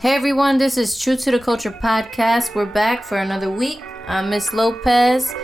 Hey everyone, this is True to the Culture podcast. We're back for another week. I'm Miss Lopez,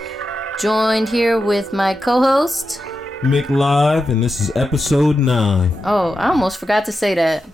joined here with my co-host. Mik Live, and this is episode nine. Oh, I almost forgot to say that.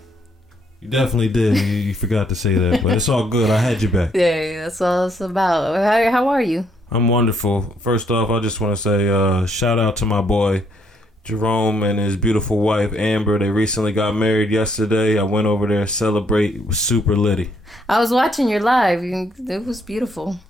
You definitely did. You, you forgot to say that, but it's all good. I had you back. Yeah, that's all it's about. How, how are you? I'm wonderful. First off, I just want to say uh, shout out to my boy Jerome and his beautiful wife Amber. They recently got married yesterday. I went over there to celebrate. It was super litty. I was watching your live. It was beautiful.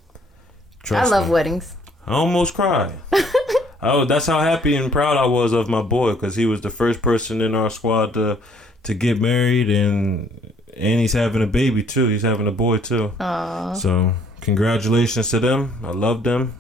Trust I love me. weddings. I almost cried. oh, that's how happy and proud I was of my boy because he was the first person in our squad to to get married and and he's having a baby too. He's having a boy too. Aww. So congratulations to them. I love them.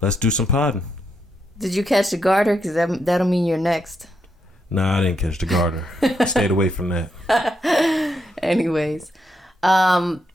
Let's do some podding. Did you catch the garter? Because that, that'll mean you're next. Nah, I didn't catch the garter. Stayed away from that. Anyways, um,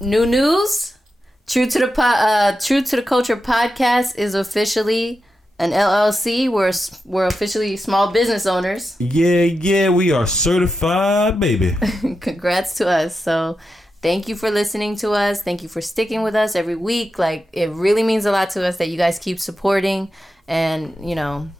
new news. True to the po- uh, True to the Culture podcast is officially an LLC. We're we're officially small business owners. Yeah, yeah, we are certified, baby. Congrats to us. So, thank you for listening to us. Thank you for sticking with us every week. Like it really means a lot to us that you guys keep supporting, and you know,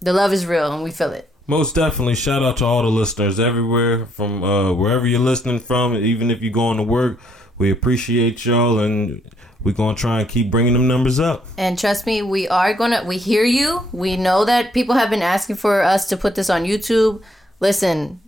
the love is real and we feel it. Most definitely, shout out to all the listeners everywhere from uh, wherever you're listening from. Even if you're going to work, we appreciate y'all, and we're gonna try and keep bringing them numbers up. And trust me, we are gonna. We hear you. We know that people have been asking for us to put this on YouTube. Listen,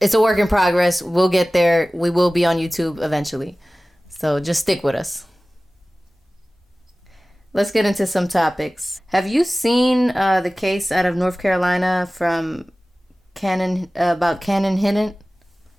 it's a work in progress. We'll get there. We will be on YouTube eventually. So just stick with us. Let's get into some topics. Have you seen uh, the case out of North Carolina from Cannon uh, about Cannon Hinnant?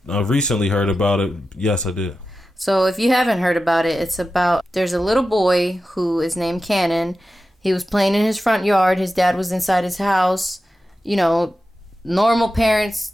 I've recently heard about it. Yes, I did. So if you haven't heard about it, it's about there's a little boy who is named Cannon. He was playing in his front yard. His dad was inside his house. You know, normal parents,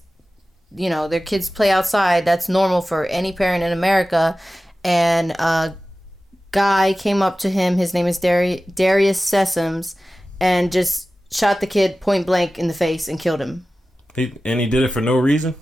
you know, their kids play outside. That's normal for any parent in America. And a guy came up to him. His name is Dari- Darius Sessoms, and just shot the kid point blank in the face and killed him. He and he did it for no reason.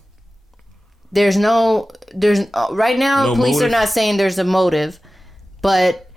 there's no there's uh, right now No police motive? are not saying there's a motive but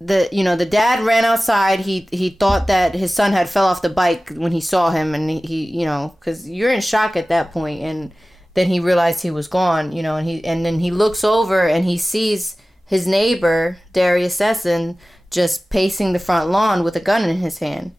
the you know the dad ran outside he he thought that his son had fell off the bike when he saw him and he, he you know because you're in shock at that point and then he realized he was gone you know and he and then he looks over and he sees his neighbor Darius Sessoms just pacing the front lawn with a gun in his hand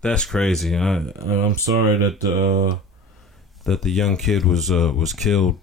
That's crazy. I I'm sorry that uh, that the young kid was uh, was killed.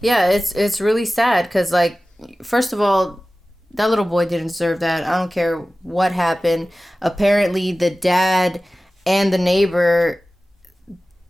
Yeah, it's it's really sad because like first of all, that little boy didn't deserve that. I don't care what happened. Apparently, the dad and the neighbor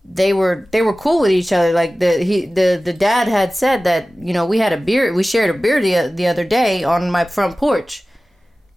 they were they were cool with each other. Like the he the the dad had said that you know we had a beer we shared a beer the the other day on my front porch.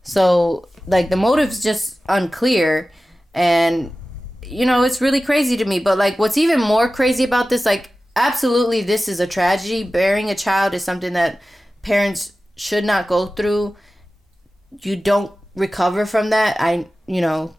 So like the motive's just unclear, and you know it's really crazy to me. But like what's even more crazy about this, like absolutely this is a tragedy. Bearing a child is something that parents should not go through. You don't recover from that. I you know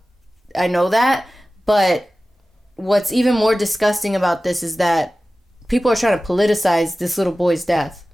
I know that, but what's even more disgusting about this is that people are trying to politicize this little boy's death.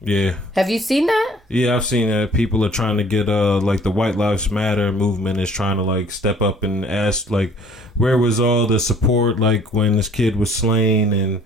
Yeah, Have you seen that? yeah. I've seen that people are trying to get uh like the White Lives Matter movement is trying to like step up and ask like where was all the support like when this kid was slain and.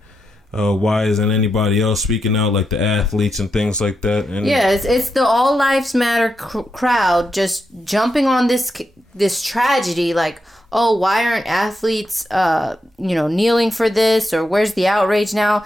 Uh, why isn't anybody else speaking out like the athletes and things like that? And Yeah, it's, it's the all lives matter cr- crowd just jumping on this this tragedy like, "Oh, why aren't athletes uh, you know, kneeling for this or where's the outrage now?"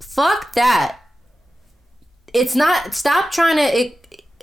Fuck that. It's not stop trying to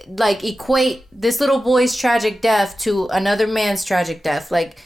like equate this little boy's tragic death to another man's tragic death. Like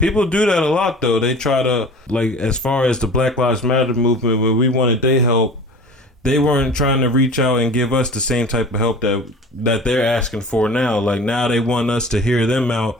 People do that a lot though. They try to like as far as the Black Lives Matter movement where we wanted their help, they weren't trying to reach out and give us the same type of help that that they're asking for now. Like now they want us to hear them out.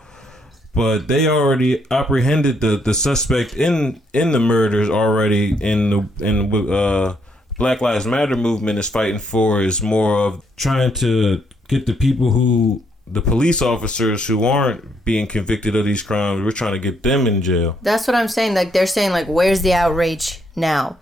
But they already apprehended the, the suspect in in the murders already in the in uh Black Lives Matter movement is fighting for is more of trying to get the people who the police officers who aren't being convicted of these crimes, we're trying to get them in jail. That's what I'm saying. Like they're saying, like, where's the outrage now?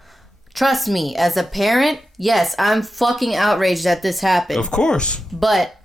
Trust me, as a parent, yes, I'm fucking outraged that this happened. Of course. But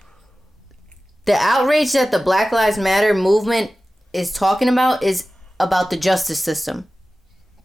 the outrage that the Black Lives Matter movement is talking about is about the justice system.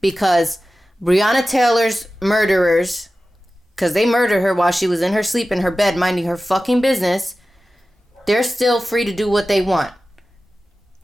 Because Breonna Taylor's murderers, because they murdered her while she was in her sleep in her bed minding her fucking business, they're still free to do what they want.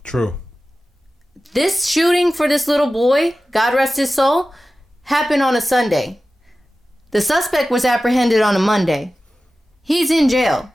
True. This shooting for this little boy, God rest his soul, happened on a Sunday. The suspect was apprehended on a Monday. He's in jail.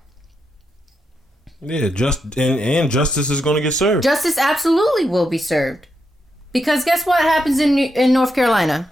Yeah, just and, and justice is going to get served. Justice absolutely will be served. Because guess what happens in in North Carolina?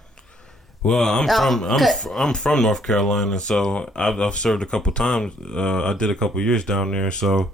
Well, I'm Oh, from I'm I'm from North Carolina, so I've, I've served a couple times. Uh, I did a couple years down there, so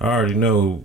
I already know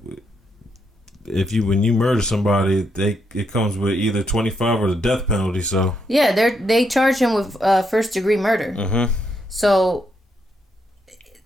if you when you murder somebody, they it comes with either 25 or the death penalty. So Yeah, they they charge him with uh, first degree murder. Mhm. So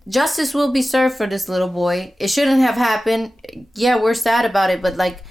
justice will be served for this little boy. It shouldn't have happened. Yeah, we're sad about it, but like,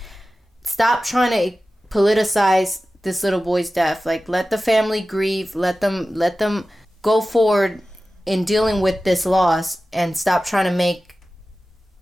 stop trying to politicize this little boy's death. Like, let the family grieve. Let them let them go forward in dealing with this loss, and stop trying to make,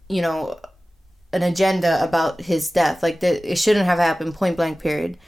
you know, an agenda about his death. Like, the, it shouldn't have happened. Point blank. Period.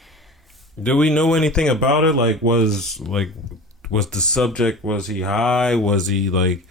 do we know anything about it? Like was like was the subject was he high? Was he like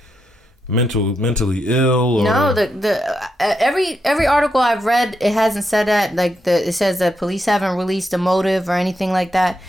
mental mentally ill? Or, No, the the uh, every every article I've read, it hasn't said that. Like the it says that police haven't released a motive or anything like that.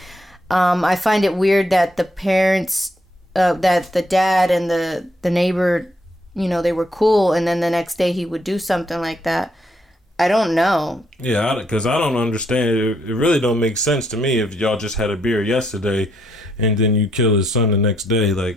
Um, I find it weird that the parents, uh, that the dad and the the neighbor, you know, they were cool, and then the next day he would do something like that. I don't know. Yeah, because I, don't understand. It, it really don't make sense to me if y'all just had a beer yesterday, and then you kill his son the next day. Like,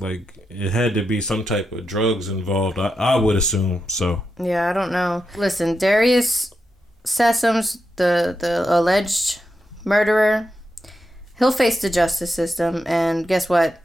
like it had to be some type of drugs involved. I, I would assume so. Yeah, I don't know. Listen, Darius Sessoms, the the alleged murderer, he'll face the justice system, and guess what?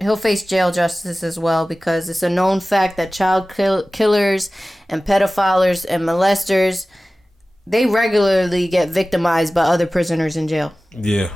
He'll face jail justice as well because it's a known fact that child kill- killers and pedophiles and molesters they regularly get victimized by other prisoners in jail. Yeah,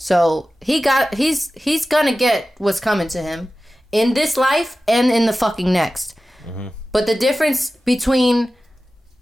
So he got he's he's gonna get what's coming to him in this life and in the fucking next. Mm-hmm. But the difference between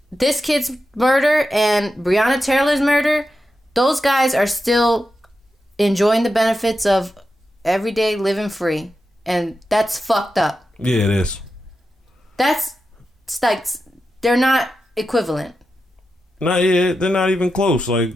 this kid's murder and Breonna Taylor's murder, those guys are still enjoying the benefits of everyday living free, and that's fucked up. yeah, it is. That's like they're not equivalent. Not yeah, they're not even close. Like,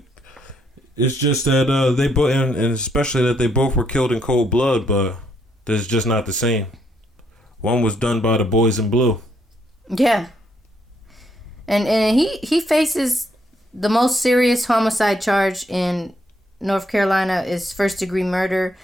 it's just that uh, they both, and, and especially that they both were killed in cold blood, but it's just not the same. One was done by the boys in blue. Yeah. And and he he faces the most serious homicide charge in North Carolina is first degree murder.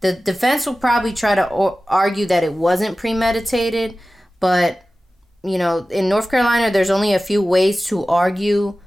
The defense will probably try to argue that it wasn't premeditated, but you know, in North Carolina there's only a few ways to argue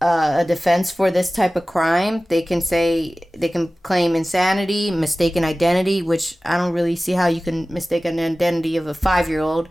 uh, a defense for this type of crime. They can say they can claim insanity, mistaken identity, which I don't really see how you can mistake an identity of a 5-year-old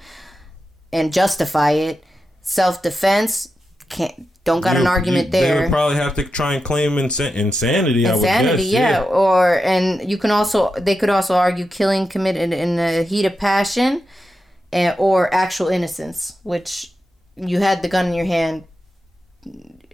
and justify it. Self defense can't don't got You- an argument you- They there. would probably have to try and claim insa- insanity. I would Insanity, guess. yeah. Or and you can also they could also argue killing committed in the heat of passion, and or actual innocence, which you had the gun in your hand.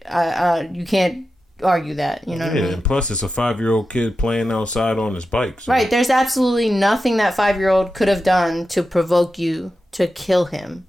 Uh, uh, you can't argue that. You know what I mean? and plus it's a five year old kid playing outside on his bike. So. Right. There's absolutely nothing that five year old could have done to provoke you to kill him.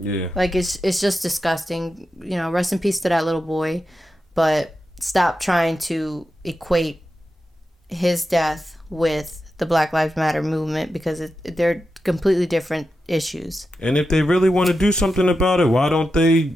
Yeah. Like it's it's just disgusting. You know, rest in peace to that little boy, but stop trying to equate his death with the Black Lives Matter movement because it, they're completely different issues. And if they really want to do something about it, why don't they?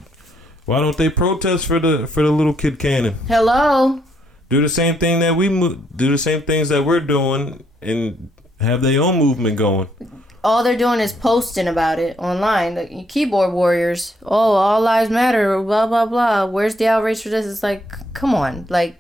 Why don't they protest for the for the little kid cannon? Hello. Do the same thing that we mo- do the same things that we're doing and have their own movement going. All they're doing is posting about it online. Like keyboard warriors. Oh, all lives matter. Blah blah blah. Where's the outrage for this? It's like, come on. Like,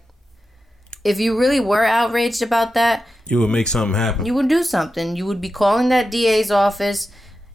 if you really were outraged about that, You would make something happen. you would do something. You would be calling that DA's office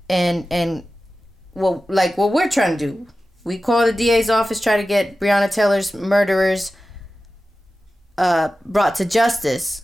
and and well like what we're trying to do. We call the DA's office try to get Breonna Taylor's murderers uh brought to justice.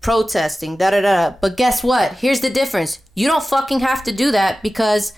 protesting, da da da. But guess what? Here's the difference. You don't fucking have to do that because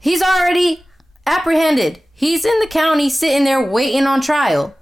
he's already apprehended. He's in the county sitting there waiting on trial.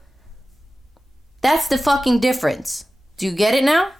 That's the fucking difference. Do you get it now?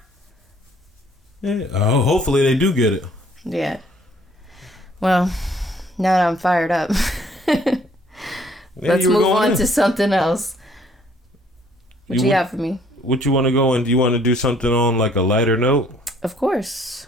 Yeah. Oh, hopefully they do get it. Yeah. Well, now that I'm fired up, let's move on in. to something else. What You you, would- got for me? What you want to go and do you want to do something on like a lighter note? Of course.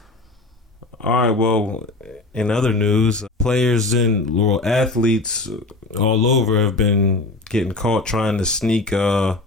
All right. Well, in other news, players and well, athletes all over have been getting caught trying to sneak uh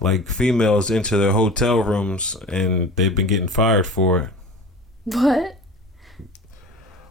like females into their hotel rooms, and they've been getting fired for it. What?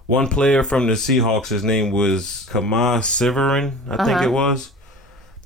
One player from the Seahawks, his name was Kemah Siverand, I think Uh-huh. it was.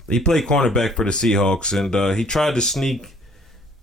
He played cornerback for the Seahawks, and uh, he tried to sneak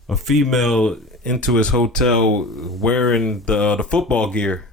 a female into his hotel wearing the the football gear.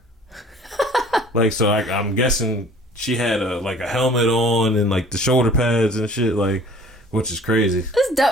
like, so I, I'm guessing she had a like a helmet on and like the shoulder pads and shit, like, which is crazy.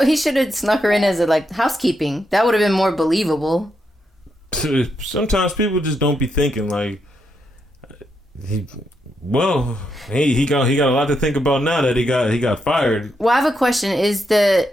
He should have snuck her in as a like housekeeping. That would have been more believable. Sometimes people just don't be thinking like he. Well, he he got he got a lot to think about now that he got he got fired. Well, I have a question. Is the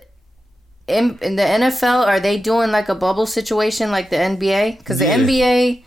in, in the NFL are they doing like a bubble situation like the NBA? Because the Yeah. NBA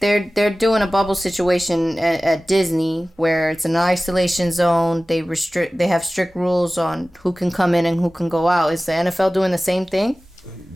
they're they're doing a bubble situation at, at Disney where it's an isolation zone. They restrict they have strict rules on who can come in and who can go out. Is the NFL doing the same thing?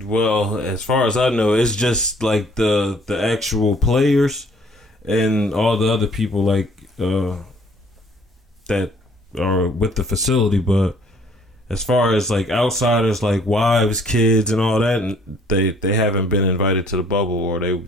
Well, as far as I know, it's just like the the actual players and all the other people like uh that are with the facility, but as far as like outsiders like wives, kids and all that, they they haven't been invited to the bubble or they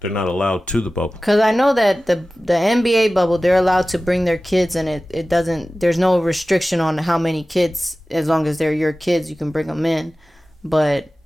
they're not allowed to the bubble. Because I know that the the NBA bubble they're allowed to bring their kids and it it doesn't there's no restriction on how many kids as long as they're your kids you can bring them in, but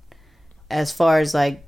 as far as like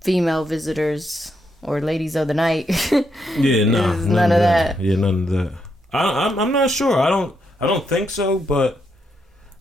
female visitors or ladies of the night, Yeah, no, There's none of that. Yeah, none of that. I, I'm I'm not sure. I don't I don't think so, but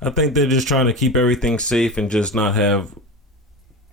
I think they're just trying to keep everything safe and just not have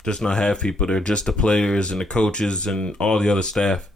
just not have people there, just the players and the coaches and all the other staff.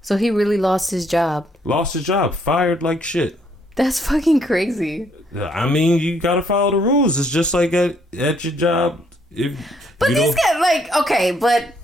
so he really lost his job. Lost his job, fired like shit. That's fucking crazy. I mean, you gotta follow the rules. It's just like at at your job. If But you these guys like okay, but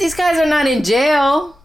these guys are not in jail.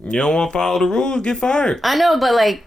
you don't want to follow the rules, get fired. I know, but like,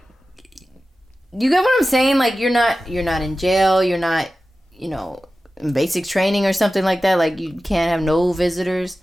you get what I'm saying? Like, you're not you're not in jail. You're not, you know, in basic training or something like that. Like, you can't have no visitors.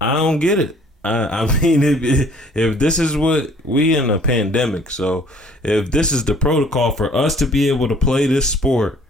I don't get it. I, I mean, if if this is what we in a pandemic, so if this is the protocol for us to be able to play this sport,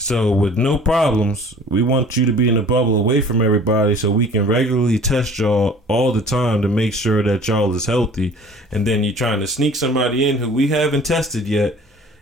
so with no problems, we want you to be in a bubble away from everybody, so we can regularly test y'all all the time to make sure that y'all is healthy. And then you're trying to sneak somebody in who we haven't tested yet,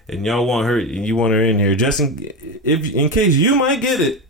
and y'all want her, and you want her in here just in if in case you might get it,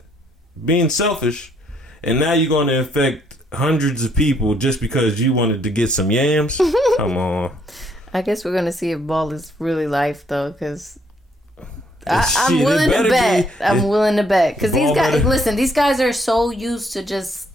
being selfish, and now you're going to infect hundreds of people just because you wanted to get some yams. Come on. I guess we're gonna see if ball is really life though, because. I'm Shit, willing to bet. be- I'm willing to bet because these guys. better- Listen, these guys are so used to just.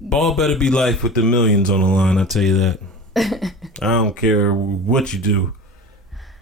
Ball better be life with the millions on the line. I tell you that. I don't care what you do.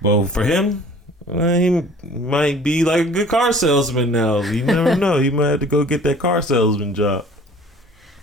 Well, for him, well, he might be like a good car salesman now. You never know. He might have to go get that car salesman job.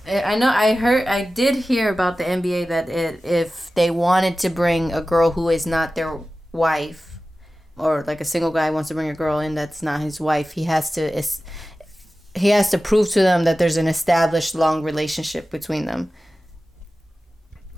I know. I heard. I did hear about the NBA that it, if they wanted to bring a girl who is not their wife, or like a single guy wants to bring a girl in that's not his wife, he has to. es- He has to prove to them that there's an established long relationship between them.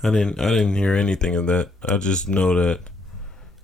I didn't. I didn't hear anything of that. I just know that.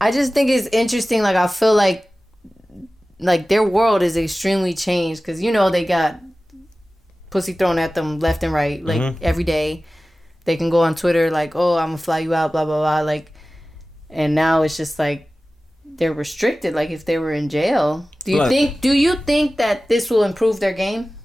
I just think it's interesting. Like I feel like, like their world is extremely changed because you know they got pussy thrown at them left and right, like Mhm. every day. They can go on Twitter like, "Oh, I'm gonna fly you out," blah blah blah. Like, and now it's just like they're restricted. Like if they were in jail, do you think? Do you think that this will improve their game?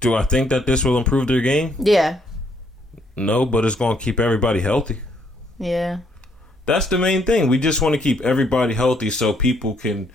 Do I think that this will improve their game? Yeah, No, but it's going to keep everybody healthy. yeah. That's the main thing. We just want to keep everybody healthy so people can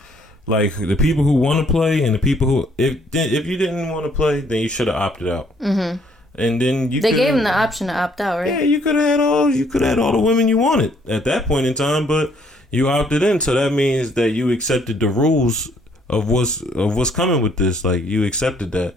Like the people who want to play and the people who if if you didn't want to play, then you should have opted out. Mm-hmm. And then you They gave him the option to opt out, right? yeah, you could have had all you could have had all the women you wanted at that point in time, but you opted in, so that means that you accepted the rules of what's of what's coming with this. Like you accepted that.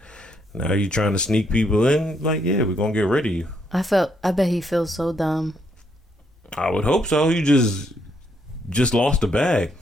Now you trying to sneak people in. Like yeah, we're gonna get rid of you. I felt. I bet he feels so dumb. I would hope so. You just just lost a bag.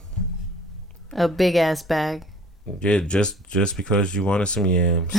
A big ass bag. Yeah, just just because you wanted some yams.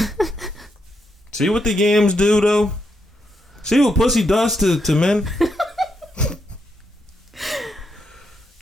See what the yams do though. See what pussy does to to men.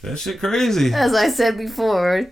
that shit crazy. As I said before,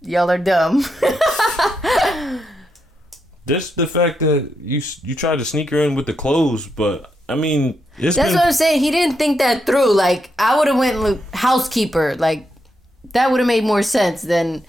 y'all are dumb. Just the fact that you you tried to sneak her in with the clothes, but I mean, That's been what I'm saying. He didn't think that through. Like I would have went housekeeper. Like that would have made more sense than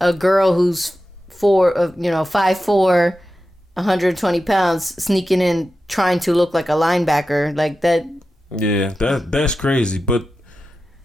a girl who's four, uh, you know, five four, 120 pounds, sneaking in trying to look like a linebacker. Like that. yeah, that that's crazy. But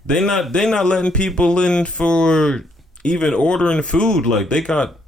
they not they not letting people in for even ordering food. Like they got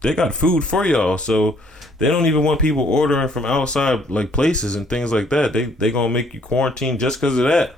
they got food for y'all, so they don't even want people ordering from outside like places and things like that. They they gonna make you quarantine just because of that.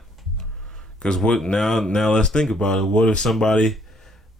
Cause what now? Now let's think about it. What if somebody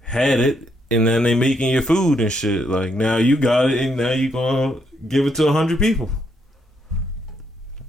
had it and then they making your food and shit? Like now you got it and now you gonna give it to a hundred people.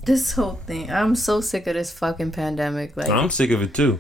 This whole thing. I'm so sick of this fucking pandemic. Like I'm sick of it too.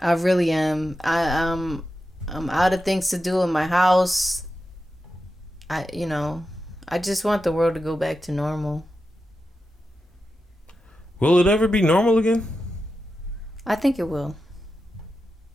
I really am. I um I'm out of things to do in my house. I you know, I just want the world to go back to normal. Will it ever be normal again? I think it will.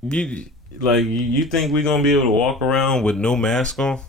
You like you think we're gonna be able to walk around with no mask on?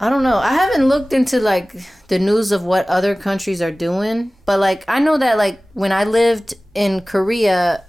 I don't know. I haven't looked into like the news of what other countries are doing, but like I know that like when I lived in Korea,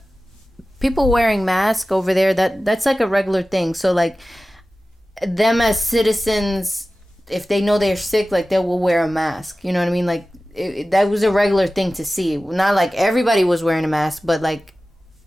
people wearing masks over there that that's like a regular thing. So like them as citizens if they know they're sick like they will wear a mask. You know what I mean? Like it, that was a regular thing to see. Not like everybody was wearing a mask, but like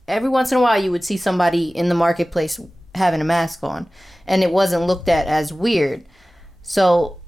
every once in a while you would see somebody in the marketplace having a mask on and it wasn't looked at as weird. So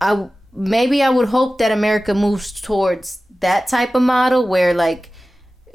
I maybe I would hope that America moves towards that type of model where like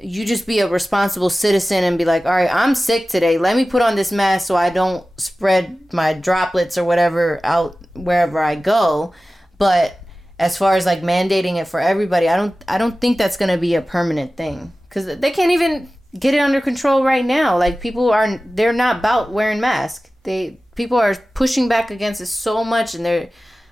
you just be a responsible citizen and be like, all right, I'm sick today. Let me put on this mask so I don't spread my droplets or whatever out wherever I go. But as far as like mandating it for everybody, I don't I don't think that's gonna be a permanent thing because they can't even get it under control right now. Like people are they're not about wearing masks. They people are pushing back against it so much and they're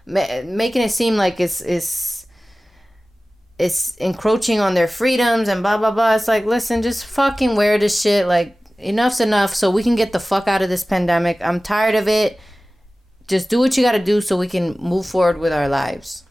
ma- making it seem like it's it's it's encroaching on their freedoms and blah blah blah. It's like, listen, just fucking wear this shit. Like, enough's enough, so we can get the fuck out of this pandemic. I'm tired of it. Just do what you got to do so we can move forward with our lives.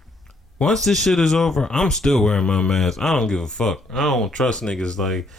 Once this shit is over, I'm still wearing my mask. I don't give a fuck. I don't trust niggas like,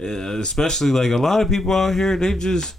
uh, especially like a lot of people out here. They just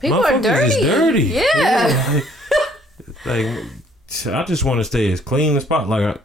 People are dirty. dirty. Yeah. like, like, I just want to stay as clean as possible. Like, I,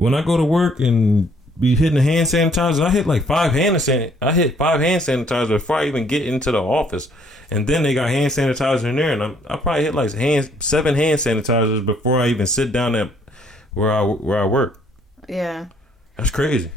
when I go to work and be hitting the hand sanitizer, I hit like five hand san- I hit five hand sanitizer before I even get into the office, and then they got hand sanitizer in there, and I'm, I probably hit like hand seven hand sanitizers before I even sit down at where I where I work. Yeah. That's crazy.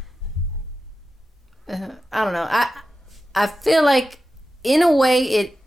Uh, I don't know. I I feel like in a way it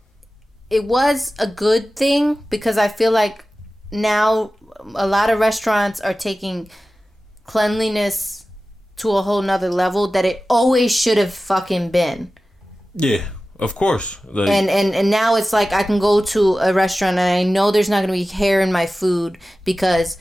it was a good thing because I feel like now a lot of restaurants are taking cleanliness to a whole nother level that it always should have fucking been. Yeah, of course. Like, And and and now it's like I can go to a restaurant and I know there's not going to be hair in my food because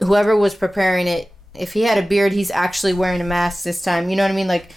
whoever was preparing it, if he had a beard, he's actually wearing a mask this time. You know what I mean? Like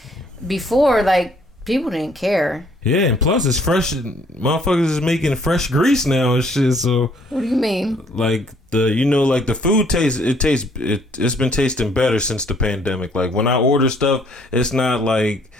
before, like people didn't care. yeah, and plus it's fresh. Motherfuckers is making fresh grease now and shit. So What do you mean? like the you know like the food taste it tastes it, it's been tasting better since the pandemic like when i order stuff it's not like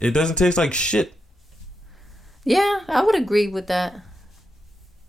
it doesn't taste like shit Yeah, I would agree with that.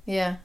Yeah.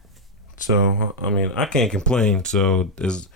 so i mean i can't complain so is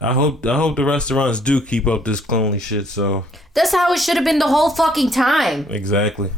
i hope i hope the restaurants do keep up this cleanly shit so That's how it should have been the whole fucking time. exactly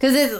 Cause it's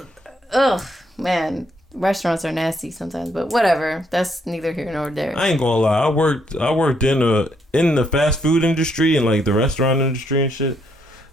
ugh. man, restaurants are nasty sometimes, but whatever. That's neither here nor there. I ain't gonna lie. I worked. I worked in the in the fast food industry and like the restaurant industry and shit.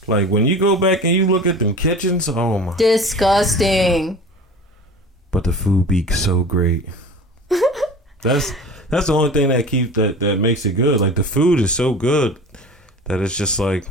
Like when you go back and you look at them kitchens, oh my! Disgusting. But the food be so great. that's that's the only thing that keeps that that makes it good. Like the food is so good that it's just like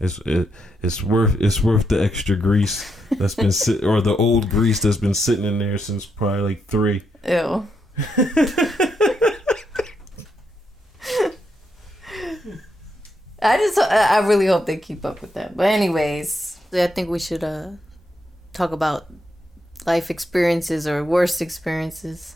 it's it, it's worth it's worth the extra grease that's been sit or the old grease that's been sitting in there since probably like three. Ew. I just I I really hope they keep up with that. But anyways, I think we should uh talk about life experiences or worst experiences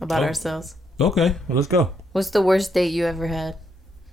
about Oh. ourselves. Okay, let's go. What's the worst date you ever had?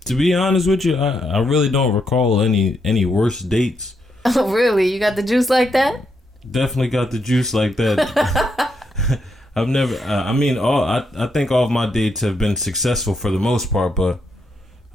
To be honest with you, I, I really don't recall any any worst dates. Oh, really? You got the juice like that? Definitely got the juice like that. I've never. Uh, I mean, all I I think all of my dates have been successful for the most part, but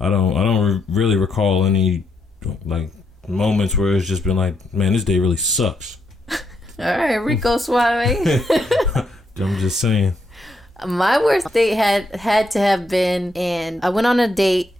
I don't I don't re- really recall any like moments where it's just been like, man, this day really sucks. All right, Rico Suave. I'm just saying. My worst date had had to have been, and I went on a date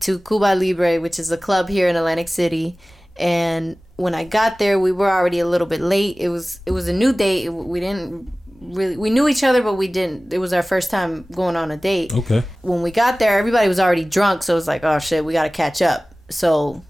to Cuba Libre, which is a club here in Atlantic City. And when I got there, we were already a little bit late. It was it was a new date. We didn't really we knew each other, but we didn't. It was our first time going on a date. Okay. When we got there, everybody was already drunk, so it was like, oh shit, we gotta catch up. So,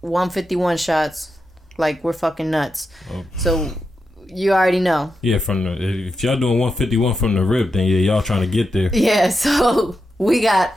one fifty one shots, like we're fucking nuts. Oh. So, you already know. Yeah, from the if y'all doing 151 from the rip, then yeah, y'all trying to get there. Yeah, so we got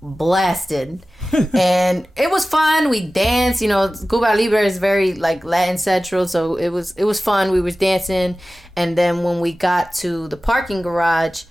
blasted. and it was fun. We danced, you know, Cuba Libre is very like Latin central, so it was it was fun. We was dancing and then when we got to the parking garage,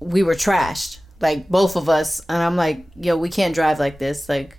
we were trashed. Like both of us. And I'm like, yo, we can't drive like this. Like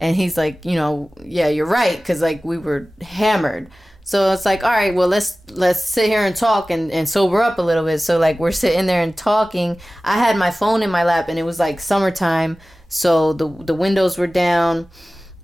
and he's like, you know, yeah, you're right, because like we were hammered. So it's like, all right, well let's let's sit here and talk and, and sober up a little bit. So like we're sitting there and talking. I had my phone in my lap and it was like summertime, so the the windows were down,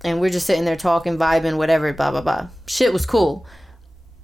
and we're just sitting there talking, vibing, whatever, blah blah blah. Shit was cool.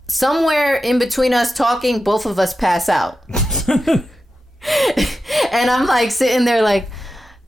Somewhere in between us talking, both of us pass out. and I'm like sitting there like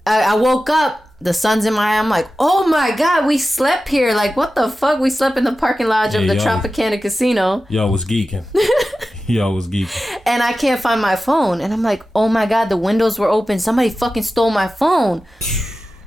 I, I woke up the sun's in my eye. I'm like, oh my god, we slept here. Like, what the fuck? We slept in the parking lodge of the Tropicana Casino, Y'all was geeking. y'all was geeking. and I can't find my phone. And I'm like, oh my god, the windows were open. Somebody fucking stole my phone.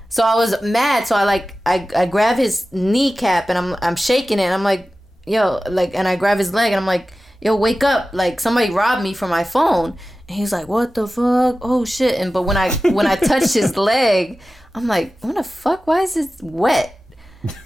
So I was mad. So I like, I, I grab his kneecap and I'm, I'm shaking it. And I'm like, yo, like, and I grab his leg and I'm like, yo, wake up! Like somebody robbed me from my phone. And he's like, what the fuck? Oh shit! And but when I when I touched his leg, I'm like, what the fuck? Why is this wet?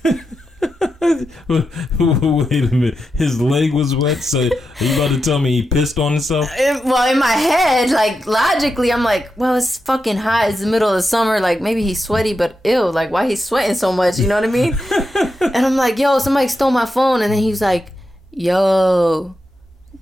Wait a minute. His leg was wet, so are you about to tell me he pissed on himself? in- well, in my head, like logically, I'm like, well, it's fucking hot. It's the middle of the summer. Like maybe he's sweaty, but ew, like why he's sweating so much? You know what I mean? and I'm like, yo, somebody stole my phone. And then he's like, yo,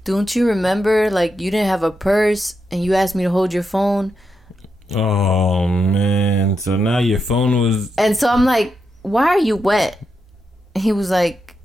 don't you remember? Like you didn't have a purse, and you asked me to hold your phone. Oh man! So now your phone was. And so I'm like, why are you wet? He was like,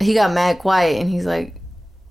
he got mad quiet, and he's like,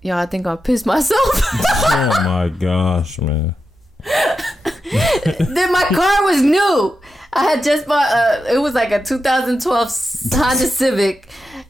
yo, I think I pissed myself. Oh my gosh, man! then my car was new. I had just bought a. It was like a 2012 Honda Civic,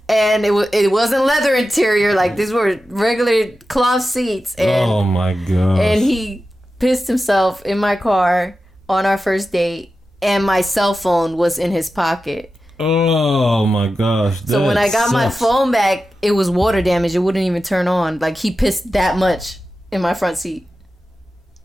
and it was it wasn't leather interior. Like these were regular cloth seats, and oh my god! and he pissed himself in my car on our first date, and my cell phone was in his pocket. oh my gosh! So when I got my phone back, it was water damage. It wouldn't even turn on. Like he pissed that much in my front seat.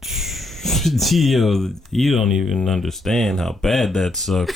Yo, you don't even understand how bad that sucks.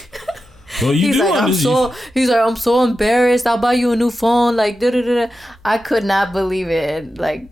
Well, you He's do like, I'm so. He's like, I'm so embarrassed. I'll buy you a new phone. Like, da da da. I could not believe it. Like,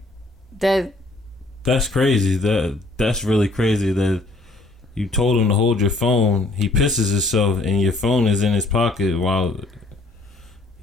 that. That's crazy. That that's really crazy. That you told him to hold your phone. He pisses himself, and your phone is in his pocket. While,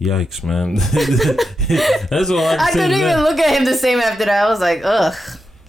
yikes, man. that's all I I couldn't that. even look at him the same after that. I was like, ugh,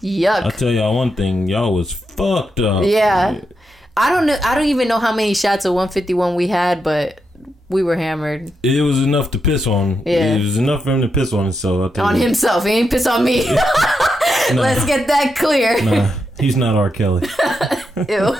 I'll tell y'all one thing. Y'all was fucked up. Yeah. I don't know. I don't even know how many shots of 151 we had, but we were hammered It was enough to piss on. Yeah. It was enough for him to piss on himself. On himself. He ain't piss on me. Let's get that clear. Nah, he's not R. Kelly. Ew.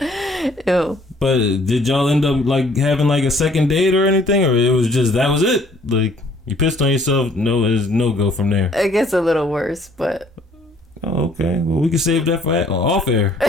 Ew. But did y'all end up like having like a second date or anything, or it was just that was it? Like you pissed on yourself. No, it's no go from there. It gets a little worse, but Oh, okay. Well, we can save that for off air.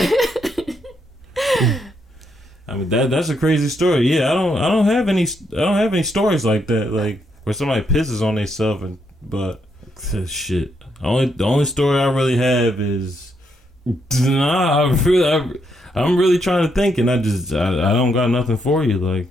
I mean that that's a crazy story. Yeah, I don't I don't have any I don't have any stories like that like where somebody pisses on themselves and but shit. Only the only story I really have is nah. I really I, I'm really trying to think and I just I, I don't got nothing for you like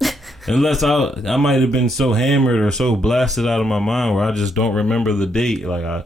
unless I I might have been so hammered or so blasted out of my mind where I just don't remember the date like I.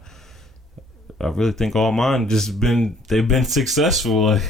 I really think all mine just been they've been successful. Like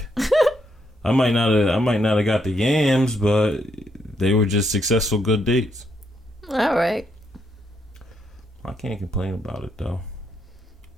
I might not have I might not have got the yams, but they were just successful good dates. all right. I can't complain about it though.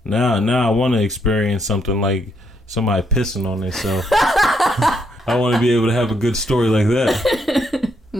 Now now I want to experience something like somebody pissing on themselves. I want to be able to have a good story like that.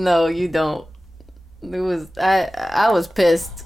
No, you don't. It was I. I was pissed.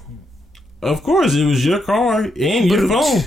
Of course, it was your car and your phone.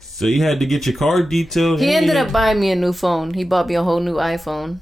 So you had to get your car detailed. He ended up buying me a new phone. He bought me a whole new iPhone.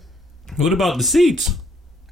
What about the seats?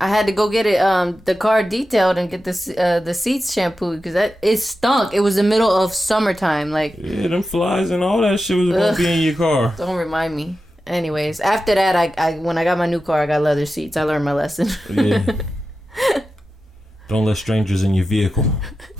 I had to go get it, um, the car detailed and get the uh, the seats shampooed because that it stunk. It was the middle of summertime. Like, Yeah, them flies and all that shit was gonna be in your car. don't remind me. Anyways, after that, I, I when I got my new car, I got leather seats. I learned my lesson. Yeah. Don't let strangers in your vehicle.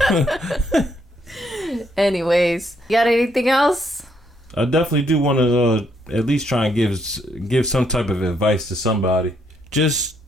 Anyways, you got anything else? I definitely do want to uh, at least try and give give some type of advice to somebody. Just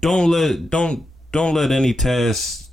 don't let don't don't let any task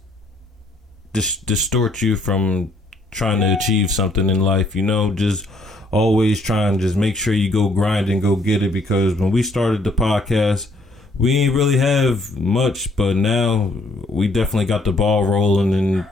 dis- distort you from trying to achieve something in life. You know, just always trying to just make sure you go grind and go get it. Because when we started the podcast, we ain't really have much, but now we definitely got the ball rolling and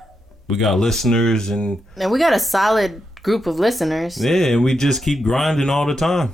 we got listeners and And we got a solid group of listeners. yeah, and we just keep grinding all the time.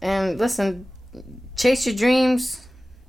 And listen, chase your dreams.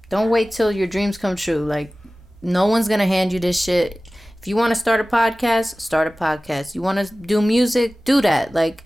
Don't wait till your dreams come true. Like, no one's gonna hand you this shit. If you want to start a podcast, start a podcast. You want to do music, do that. Like,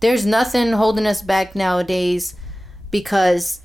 there's nothing holding us back nowadays because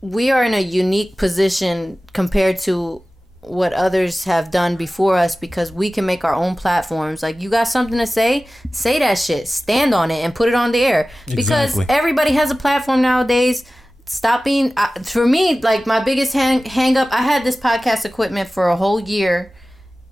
we are in a unique position compared to what others have done before us because we can make our own platforms. Like you got something to say, say that shit. Stand on it and put it on the air. Because Exactly. everybody has a platform nowadays. Stop being uh, for me like my biggest hang, hang up. I had this podcast equipment for a whole year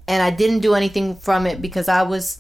and I didn't do anything from it because I was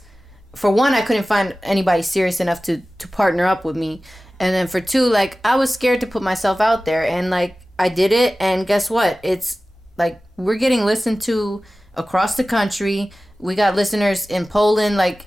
for one I couldn't find anybody serious enough to to partner up with me. And then for two like I was scared to put myself out there and like I did it and guess what? It's like we're getting listened to across the country. We got listeners in Poland like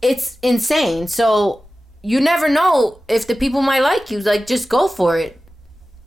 it's insane. So you never know if the people might like you. Like just go for it.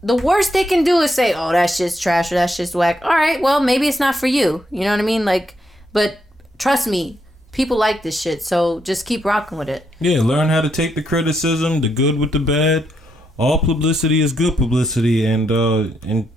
The worst they can do is say, "Oh, that shit's trash or that shit's whack." All right, well, maybe it's not for you. You know what I mean? Like, but trust me, people like this shit. So just keep rocking with it. Yeah, learn how to take the criticism, the good with the bad. All publicity is good publicity, and uh, and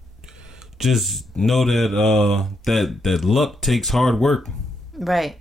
just know that uh, that that luck takes hard work. Right.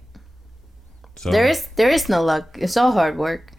So There is there is no luck. It's all hard work.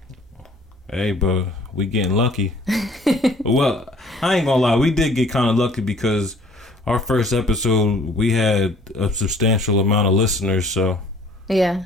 hey, but we getting lucky. well, I ain't gonna lie, we did get kind of lucky because our first episode we had a substantial amount of listeners, so Yeah.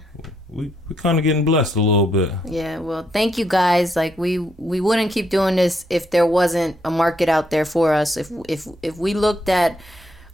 we we kind of getting blessed a little bit. Yeah, well, thank you guys. Like we we wouldn't keep doing this if there wasn't a market out there for us. If if if we looked at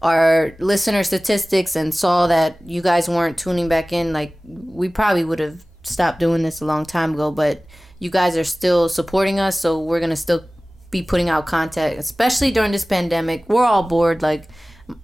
our listener statistics and saw that you guys weren't tuning back in, like we probably would have stopped doing this a long time ago, but you guys are still supporting us, so we're going to still be putting out content, especially during this pandemic. We're all bored like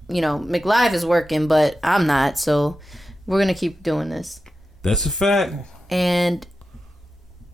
you know, Mik Live is working, but I'm not, so we're going to keep doing this. That's a fact. And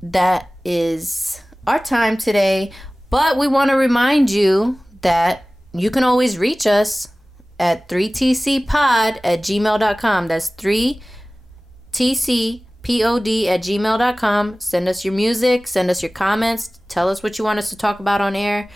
that is our time today. But we want to remind you that you can always reach us at 3tcpod at gmail.com. That's 3tcpod at gmail.com. Send us your music, send us your comments, tell us what you want us to talk about on air.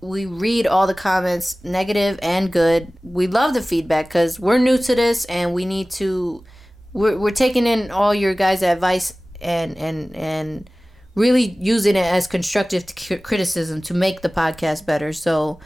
We read all the comments, negative and good. We love the feedback because we're new to this and we need to. We're, we're taking in all your guys' advice and and and really using it as constructive criticism to make the podcast better. So,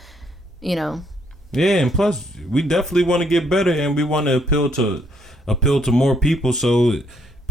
you know. Yeah, and plus we definitely want to get better and we want to appeal to appeal to more people. So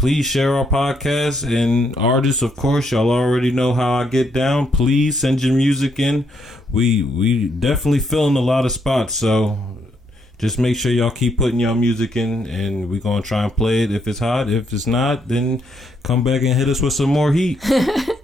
please share our podcast. And artists of course y'all already know how i get down. Please send your music in. We we definitely filling a lot of spots. So just make sure y'all keep putting y'all music in and we're gonna try and play it. If it's hot if it's not then come back and hit us with some more heat. All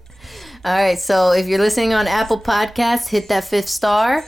right. So if you're listening on apple podcasts hit that fifth star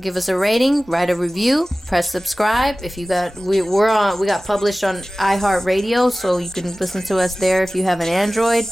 give us a rating, write a review, press subscribe. If you got we we're on we got published on iHeartRadio, so you can listen to us there if you have an Android.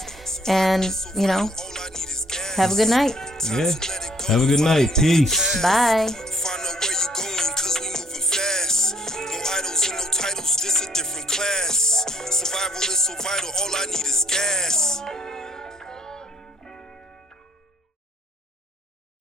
And you know, have a good night. Yeah. Have a good night. Peace. Bye.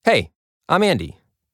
Hey, I'm Andy.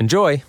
Enjoy!